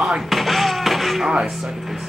Ah, I suck at this.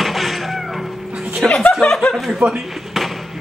Kevin's killing everybody.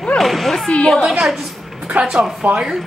Whoa, what's he Well, yell? that guy just catch on fire.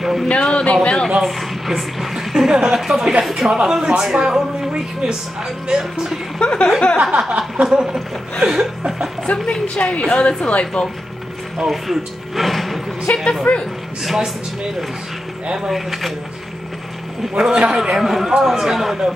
No, they oh, melt. They melt. 'Cause- I thought they got caught on Well, it's my only weakness. I'm melting. Something shiny. Oh, that's a light bulb. Oh, fruit. Hit the fruit. Slice the tomatoes. Ammo in the tomatoes. Where do they hide ammo? in the Oh, it's toilet? ammo window.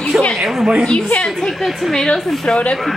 You Killing can't. everybody in You the can't city. take the tomatoes and throw it at people.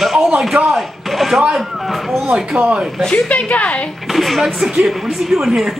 No, oh my god! God! Oh my god! Shoot that guy. He's Mexican! What is he doing here?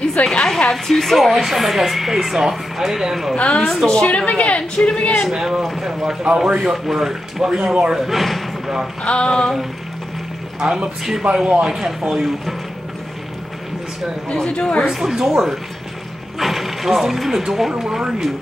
He's like, I have two So I swords. shot that guy's face off. I need ammo. Um, shoot him around. again. Shoot him Need some again. ammo. I'm kind of walking. Uh, where you where where you are? The rock. Oh. I'm obscured by a wall. I can't follow you. This guy. hold There's a door. Where's the door? Is Oh. there even a door? Where are you?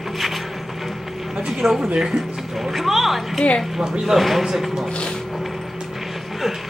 How'd you get over there? There's a door. Come on! Here. Come on, reload. Don't say come on.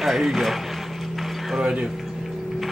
Alright, here you go. What do I do?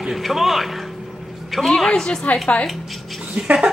Give. Come on! Come Did you guys just high five? Yeah!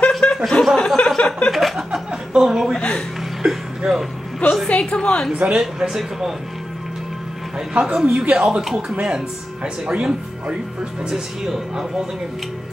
Oh, what we do? Go. Both say, come on. Is that it? I say come on. How come you get all the cool commands? I say Are come you on. are you first It person? says heal. I'm holding a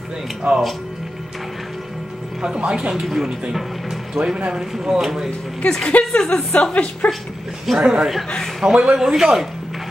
thing. Oh. How come I can't give you anything? Do I even have anything? to Hold on, wait. wait. Because Chris is a selfish person. Alright, alright. Oh wait, wait, where are we going?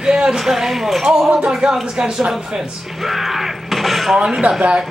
Yeah, I just got ammo. Oh, Oh, my god, this guy just jumped on the fence. Oh, I need that back.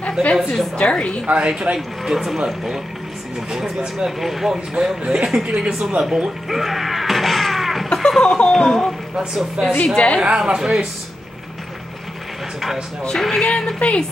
That That fence is dirty. Alright, can I get some of that bullet? Single Can I bullets get some of that bullet. Whoa, he's way over there. can I get some of that bullet? Oh. Not so fast Is he now. dead? Ah, my face. Not so fast now. Shoot him again in the face.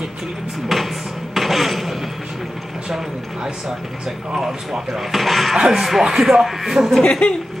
Can, can you give me some bullets? I shot him in the eye socket. He's like, oh, I'll just walk it off. I'll just walk it off.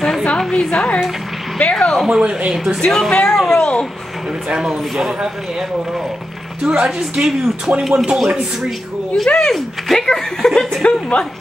So zombies are. Barrel. Oh, Barrel. wait, wait, hey, if there's Do ammo, a barrel get it. roll. If it's ammo, let me get it. I don't have any ammo at all. Dude, I just gave you 21 bullets. 23, cool. You guys bicker too much.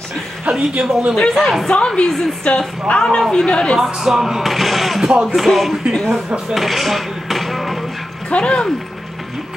How do you give only like There's like zombies and stuff. I don't know if you oh, Rock noticed. zombie. Bug zombie. Yeah, Fennec zombie. Cut him.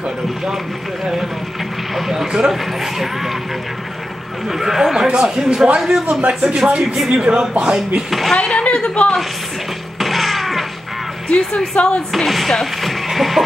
You cut him. Uh, John, you could have had ammo. Okay, I'll You could've? just- I'll just take it down there. Oh my god, Mexicans why are- do the Mexicans trying to keep give you up behind me? Hide under the box. Do some solid snake stuff.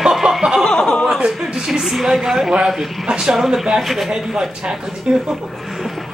what, Did you see that guy? what happened? I shot him in the back of the head. He like tackled you.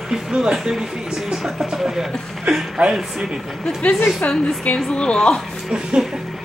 he flew like 30 feet. Seriously, I swear to God. I didn't see anything. The physics on this game's a little off.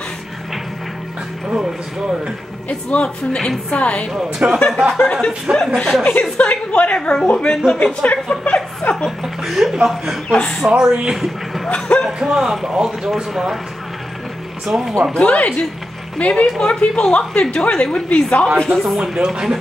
Oh, this door. It's locked from the inside. Oh, He's like, whatever, woman. Let me check for myself. well, sorry. oh, come on! All the doors are locked. Some of them are blocked. Good. Maybe if more people lock their door, they wouldn't be Alright, zombies. that's a window. I know.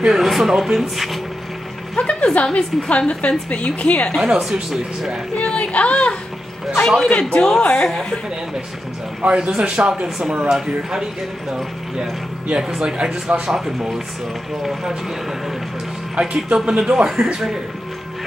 Here, this one opens. How come the zombies can climb the fence but you can't? I know, seriously. These are African. You're like, ah, They're I Shotgun need a bullets. door. African and Mexican zombies. Alright, there's a shotgun somewhere around here. How do you get in? No. Yeah. Yeah, because like I just got shotgun bullets, so Well, how'd you get in the building first? I kicked open the door. It's right here.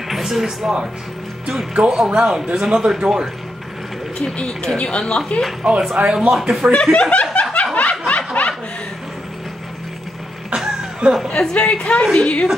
I said it's locked. Dude, go around. There's another door. Can you, can you unlock it? Oh, it's I unlocked it for you. That's very kind of you.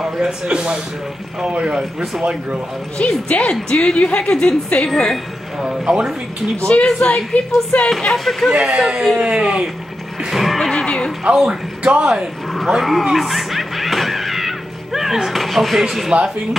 Oh, we gotta save the white girl. oh my god, where's the white girl? She's dead, dude. You hecka didn't save her. Uh, I wonder if we can you blow She up the was like, city? people said Africa was so beautiful. What'd you do? Oh god! Why do these? Okay, she's laughing.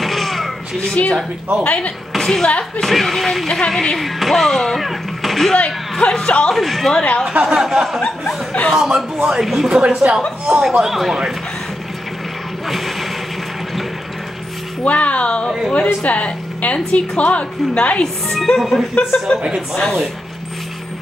She didn't She, even attack me. Oh, I she laughed, but she didn't even have any. Whoa! You like punched all his blood out. oh my blood! He punched out all my blood. Wow, Hey, what that's- that? Antique clock. Nice. Oh, we can sell I that could sell it.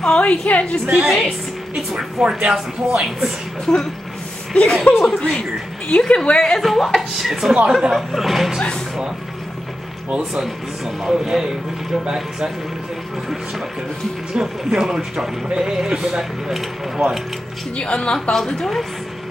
oh, you can't just Nice. It's worth four thousand points. keep it. You can, you can wear it as a watch. It's unlocked now. Can't use the clock. Well, this one, this is unlocked Oh, now. yay. We can go back exactly where we came from. Shut up, Kevin. you don't know what you're talking about. Hey, hey, hey, get back here, get back. Why? Did you unlock all the doors?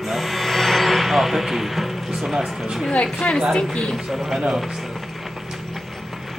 No. Oh, thank you. You're so nice, Kevin. You're like kind of stinky. so I I know.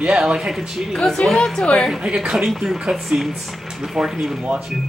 Yeah, like I could cheat. Go through that door. Like, like a cutting through cutscenes before I can even watch it.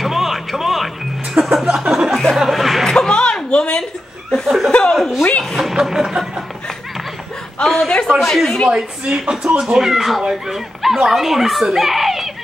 Come on, come on! Come on, woman. woman. Weak. Oh, there's a Oh, white she's lady. white. See, I told Told you you. it was a white girl. No, I'm the one who said it.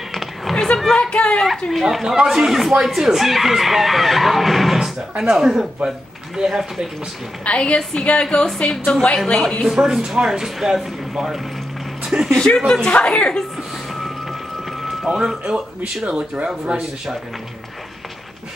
There's a black guy after me. Oh, no. Oh, see, he's white too. See if he was black white. I know. but they have to make him a skin. I guess you gotta go save the white I'm not- lady. The burning tires is bad for the environment. Shoot the tires. I wonder. It, we should have looked around We might need a first. shotgun in here.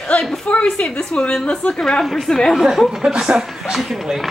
Like before we save this woman, let's look around for some ammo. she can wait.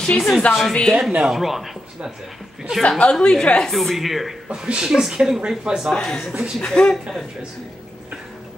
She's a zombie. She's dead What's now. wrong? She's not dead. Be It's an ugly Yeah. dress. Still be here. She's getting raped by zombies. I think she's getting kind of dressy.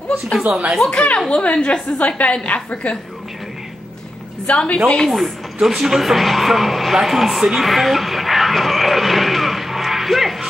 What, She keeps all nice what kind of woman dresses like that in Africa? You okay? Zombie No, face. don't you look from from Raccoon City, fool?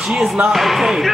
She is not okay.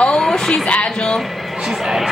Oh, she's agile. She's agile.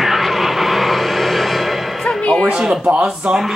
Come here. Oh, where's she uh, the boss zombie?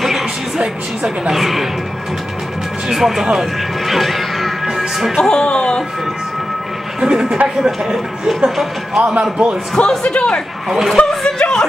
Look at she's like she's like a nice girl. She just wants a hug. Oh, Back of the head. Oh, I'm out of bullets. close the door. Oh, wait, wait. Close the door.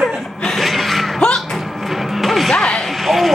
Hook. What was that? Oh.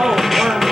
Oh, worm.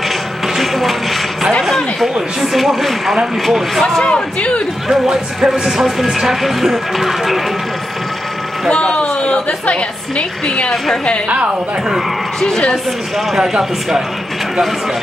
Shoot the worm. I don't have any it. bullets. Shoot the worm. I don't have any bullets. Watch ah. out, dude. Your white supremacist husband is tackling you. Okay, I got this, I Whoa, got this that's like a snake being out of her head. Ow, that hurt. She's Her just. husband is gone. I got this guy. I got this guy.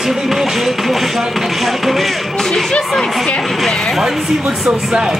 See, they me and Jake, you know who got that caterpillar? She's just like standing there. Why does he look so sad?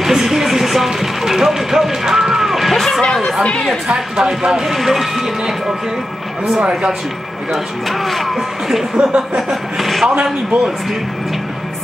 Because he thinks he's a zombie. Help me, help me. Ah! Push him down Sorry, the I'm being attacked by a guy. I'm getting getting raped via neck, okay? I'm sorry, I got you. I got you. I don't have any bullets, dude.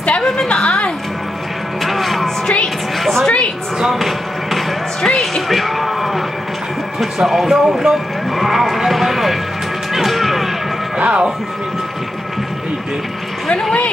Stab him in the eye. Straight. Straight. Zombie. Straight. Punch that all No, four. no. Ow, I got a ammo. Ow. Yeah, you did. Run away.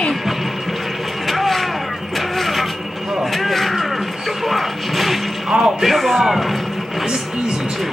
Oh, come on. This is easy, too.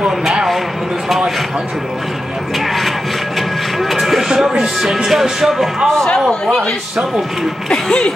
Well, now, when there's not like a hundred of them. Shovel. He's shaking. He's got a shovel. Oh, oh, Shovel. Oh, wow, He he just- shoveled you. he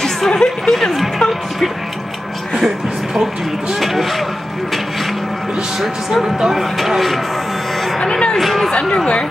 just, he just poked you. He just poked you with the shovel. Did his shirt just get ripped off? I don't know. He's in his underwear.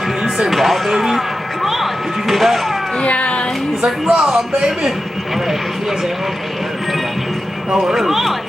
Did he say raw, baby? Come on! Did you hear that? Yeah. He's He's, like, raw, baby! Alright, if he has ammo. Oh, Come on!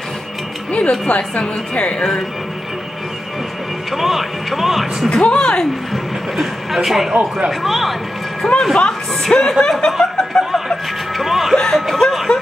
he looks like someone who carry herb. Come on, come on. Come on. I just oh crap. Come on! Come on, box. Come on, come on,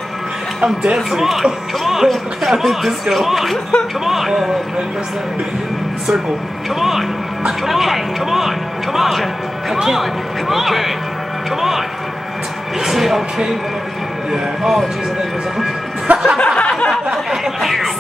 I'm dancing. come on, come on, I'm in disco. come on, come on, wait, wait, press that. Circle. come on, come Okay. on, come on, come on. Come on! Come on! Okay, come on. Say okay whenever you do that. Yeah. Oh, jeez, I thought you were zombie.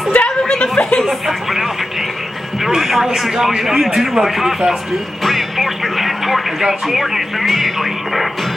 Stab him in the face. With Alpha Team. They're under it's a attack zombie. by You do run pretty fast, dude. Reinforcements head towards the I got field you. coordinates immediately.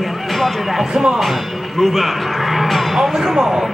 Shut here. Roger Oh, come on. Move out. Oh, look at them all.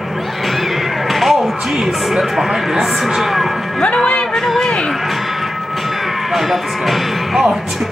Oh, jeez. That's behind us. Run away. Run away. No, I got this guy. Oh, dude.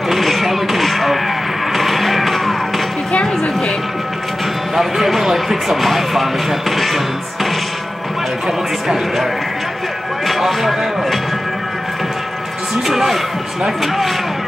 Maybe the camera can. Oh. The camera's okay. Now the camera like picks up my phone, but can't pick up Kevin's. Like, Kevin's is kind of dark. Oh, no, ammo. Just use your knife. Just knife him.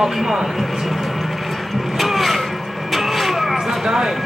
Oh, come on. He's not dying.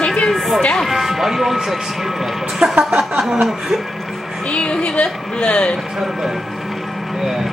Take his Oh, staff. Why do you always like scream like that? Ew, he left blood. Cut a bit. Yeah.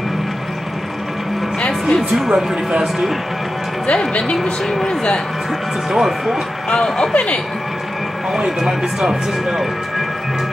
That's You good. do run pretty fast, dude. Is that a vending machine? What is that? It's a door full. Oh, open it. Oh wait, there might be It stuff. says no.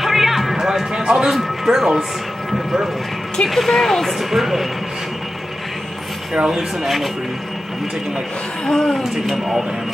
Hurry up! Alright, cancel. Oh, there's barrels. a burglar. Kick the barrels. It's a burglar. Here, I'll leave some ammo for you. I'm taking like, I'm taking up all the ammo.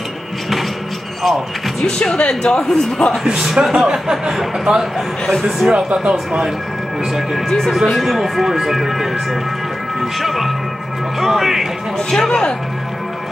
Oh, You show that door who's boss. shut up! I thought, like the zero, I thought that was mine for a second. Do something. Resident Evil 4 is up right there, so I'm confused. Sheva, I hurry, can't let Sheva,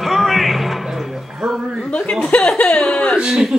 hurry. There we go. Hurry. look at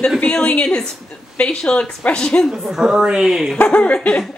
the the feeling in his facial expressions. Hurry! Hurry!